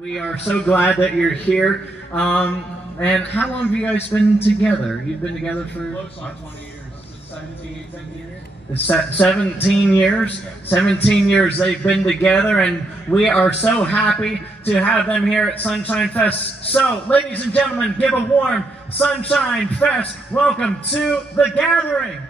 We are so glad that you're here. Um, and how long have you guys been together? You've been together for Looks like 20 years. Is it 17, 18 years? 17 years. 17 years they've been together, and we are so happy to have them here at Sonshine Fest. So, ladies and gentlemen, give a warm Sonshine Fest welcome to the gathering.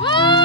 Woo!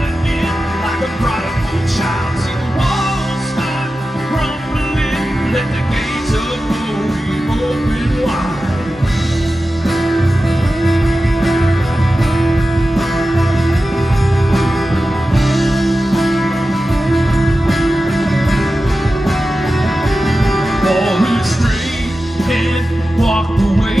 can't walk away.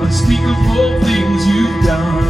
Unspeakable things you've done.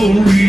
Glory.